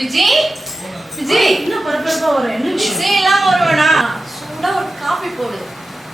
விஜய் விஜய் என்ன பரபரப்பா வர? என்ன விஷயம்? விஜய் எல்லாம் வருவேனா? சூடா ஒரு காபி போடு.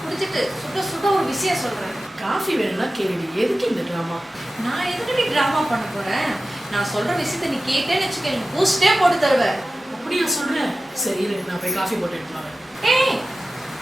குடிச்சிட்டு சுட சுட ஒரு விஷயம் சொல்றேன். காஃபி வேணும்னா கேளுடி எதுக்கு இந்த ட்ராமா நான் எதுக்கு நீ டிராமா பண்ண போறேன் நான் சொல்ற விஷயத்த நீ கேட்டேன்னு வச்சுக்க பூஸ்டே போட்டு தருவேன் அப்படியா சொல்றேன் சரி இரு. நான் போய் காஃபி போட்டு எடுத்துட்டு ஏய்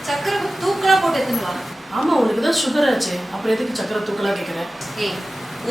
சக்கரை தூக்கலா போட்டு எடுத்துன்னு வா. ஆமா உனக்கு தான் சுகர் ஆச்சு. அப்புறம் எதுக்கு சக்கரை தூக்கலா கேட்குறேன் ஏய்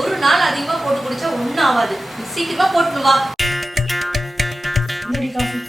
ஒரு நாள் அதிகமா போட்டு குடிச்சா ஒண்ணும் ஆகாது சீக்கிரமா போட்டு வா. என்னடி காஃபி.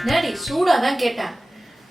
என்னடி சூடா தான் கேட்டேன்.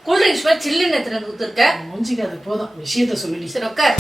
கூல்ட்ரிங்க்ஸ் மாதிரி சில்லுன்னு கொடுத்துருக்க மூஞ்சிக்கு அது போதும். விஷயத்த சொல்லுடி. சரி உட்கார்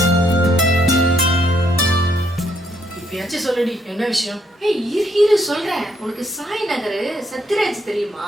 இப்பயாச்சும் சொல்லுடி என்ன விஷயம்? ஏய் இரு இரு சொல்றேன். உனக்கு சாய் நகர் சத்யராஜ் தெரியுமா?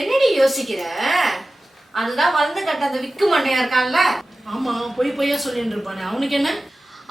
என்னடி யோசிக்கிற? அதுதான் வளர்ந்து கட்ட அந்த விக்கு மண்டையா இருக்கான்ல. ஆமா பொய் பொய்யா சொல்லிட்டு இருப்பானே. அவனுக்கு என்ன?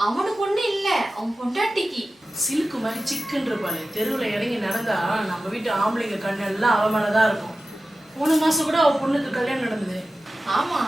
அவனுக்கு ஒண்ணு இல்ல. அவன் பொண்டாட்டிக்கு. சிலுக்கு மாதிரி சிக்கன் இருப்பானே தெருவில் இறங்கி நடந்தா நம்ம வீட்டு ஆம்பளைங்க கண்ணு எல்லாம் அவன் மேலதான் இருக்கும். போன மாசம் கூட அவ பொண்ணுக்கு கல்யாணம் நடந்தது. ஆமா.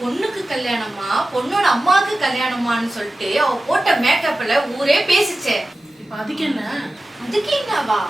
பொண்ணுக்கு கல்யாணமா? பொண்ணோட அம்மாவுக்கு கல்யாணமான்னு சொல்லிட்டு அவ போட்ட மேக்கப்ல ஊரே பேசிச்சே. இப்ப அதுக்கு என்ன? அதுக்கு என்னவா?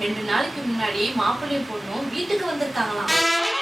ரெண்டு நாளைக்கு முன்னாடி மாப்பிள்ளையும் பொண்ணும் வீட்டுக்கு வந்திருக்காங்களாம்.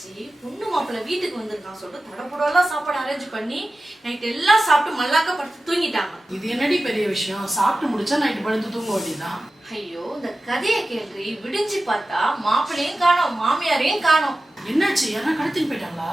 சத்திராச்சு பொண்ணு மாப்பிள்ளை வீட்டுக்கு வந்திருக்கான் சொல்லிட்டு தடப்புடலாம் சாப்பாடு அரேஞ்ச் பண்ணி நைட் எல்லாம் சாப்பிட்டு மல்லாக்க படுத்து தூங்கிட்டாங்க. இது என்னடி பெரிய விஷயம்? சாப்பிட்டு முடிச்சா நைட்டு படுத்து தூங்க வேண்டியதுதான். ஐயோ இந்த கதையை கேள்வி விடிஞ்சு பார்த்தா மாப்பிள்ளையும் காணோம் மாமியாரையும் காணோம். என்னாச்சு? யாரா கடத்திட்டு போயிட்டாங்களா?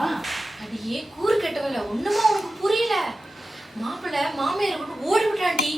அடியே கூறு கெட்டவல ஒண்ணுமா உனக்கு புரியல? மாப்பிள்ளை மாமியாரை கூட்டு ஓடி விட்டாண்டி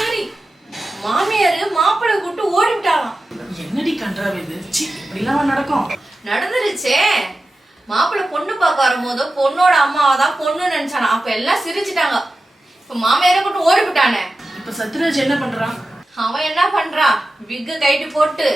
சாரி மாமியாரு மாப்பிள்ளை கூட்டு ஓடி விட்டாளாம். என்னடி கன்றாவி இது இப்படிலாம் நடக்கும். நடந்துருச்சே. மாப்பிள்ளை பொண்ணு பார்க்க வரும்போது பொண்ணோட அம்மாவை தான் பொண்ணு நினைச்சானா. அப்ப எல்லாம் சிரிச்சிட்டாங்க. இப்ப மாமியாரை கூட்டு ஓடி விட்டானே இப்ப சத்யராஜ் என்ன பண்றான்? அவன் என்ன பண்றான்? விக்கு கைட்டு போட்டு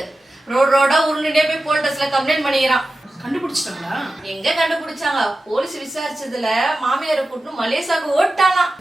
ரோட் ரோடா உருண்டுட்டே போய் போலீஸ்ல கம்ப்ளைண்ட் பண்ணிக்கிறான். கண்டுபிடிச்சிட்டாங்களா? எங்க கண்டுபிடிச்சாங்க? போலீஸ் விசாரிச்சதுல மாமியாரை கூட்டு மலேசியாவுக்கு ஓட்டானாம்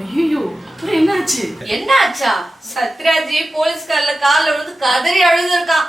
ஐயோ அப்புறம் என்னாச்சு? என்ன ஆச்சா சத்யராஜ் போலீஸ்கார்ல கால்ல விழுந்து கதறி அழுதுருக்கான்.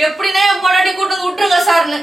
எப்படின்னா என் பொண்டாட்டி கூட்டு வந்து விட்டுருங்க சார்னு.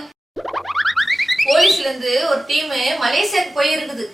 போலீஸ்ல இருந்து ஒரு டீம் மலேசியாக்கு போயிருக்குது.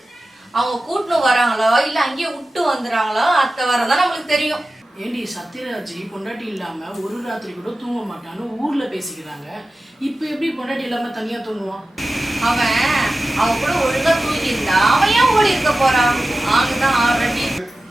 அவங்க கூட்டின்னு வராங்களோ? இல்ல அங்கேயே விட்டு வந்துறாங்களோ அத்த வரதான் நம்மளுக்கு தெரியும். ஏண்டி சத்யராஜ் பொண்டாட்டி இல்லாம ஒரு ராத்திரி கூட தூங்க மாட்டான்னு ஊர்ல பேசிக்கிறாங்க. இப்ப எப்படி பொண்டாட்டி இல்லாம தனியா தூங்குவான்? அவன் அவன் கூட ஒழுங்கா தூங்கி இருந்தா அவன் ஏன் ஓடி இருக்க போறான்? ஆகுதான் ஆல்ரெடி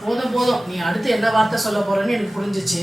போதும் போதும். நீ அடுத்து என்ன வார்த்தை சொல்ல போறேன்னு எனக்கு புரிஞ்சுச்சு.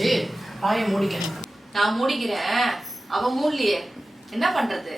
வாயை மூடிக்க. நான் மூடிக்கிறேன். அவன் மூடலையே. என்ன பண்றது?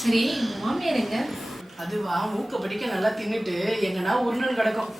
சரி உங்க மாமியார் எங்க? அதுவா மூக்க படிக்க நல்லா தின்னுட்டு எங்கன்னா உருணுன்னு கிடக்கும்.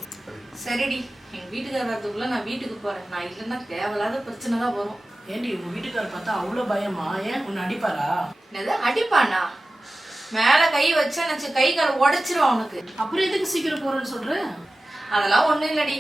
சரிடி எங்க வீட்டுக்காரர் வரதுக்குள்ள நான் வீட்டுக்கு போறேன். நான் இல்லைன்னா தேவையில்லாத பிரச்சனை தான் வரும். ஏண்டி உங்க வீட்டுக்காரர் பார்த்தா அவ்வளவு பயமா? ஏன் உன்னை அடிப்பாரா? என்னது அடிப்பானா? மேல கை வச்சா நினைச்சு கை கால் உடைச்சிரும் அவனுக்கு. அப்புறம் எதுக்கு சீக்கிரம் போறேன்னு சொல்ற? அதெல்லாம் ஒண்ணும் இல்லடி.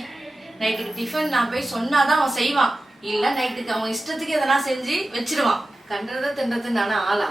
நைட்டுக்கு டிஃபன் நான் போய் சொன்னாதான் அவன் செய்வான். இல்ல நைட்டுக்கு அவன் இஷ்டத்துக்கு எதனா செஞ்சு வச்சிருவான். கண்டதை தின்றது நானே ஆளா?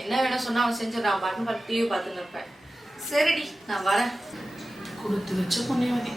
என்ன வேணும் சொன்னா அவன் செஞ்சிடறான். பாட்டு பார்த்து டிவி பார்த்துன்னு இருப்பேன். சரிடி நான் வரேன். கொடுத்து வச்ச புண்ணியவதி.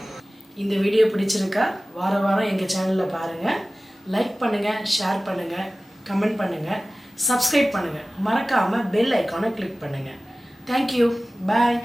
இந்த வீடியோ பிடிச்சிருக்கா வார வாரம் எங்கள் சேனலில் பாருங்கள் லைக் பண்ணுங்கள் ஷேர் பண்ணுங்கள் கமெண்ட் பண்ணுங்கள் சப்ஸ்கிரைப் பண்ணுங்கள் மறக்காமல் பெல் ஐக்கானை கிளிக் பண்ணுங்கள் தேங்க்யூ பாய்